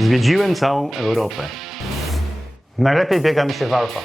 Zwiedziłem całą Europę. Najlepiej biega mi się w Alpach.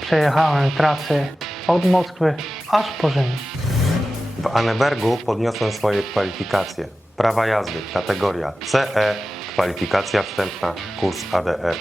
Przejechałem trasy od Moskwy aż po Rzym. W Annebergu podniosłem swoje kwalifikacje. Prawa jazdy, kategoria CE, kwalifikacja wstępna, kurs E. ADR.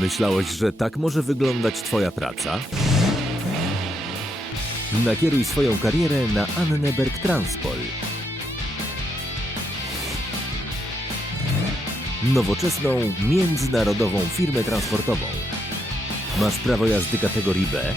Myślałeś, że tak może wyglądać Twoja praca? Nakieruj swoją karierę na Anneberg Transpol. Nowoczesną, międzynarodową firmę transportową. Masz prawo jazdy kategorii B?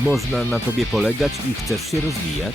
Można na Tobie polegać i chcesz się rozwijać?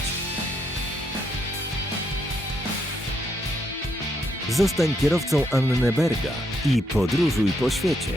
Zostań kierowcą Anneberga i podróżuj po świecie.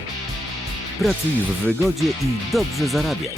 Pracuj w wygodzie i dobrze zarabiaj.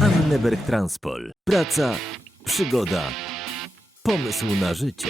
Anneberg Transpol. Praca, przygoda, pomysł na życie.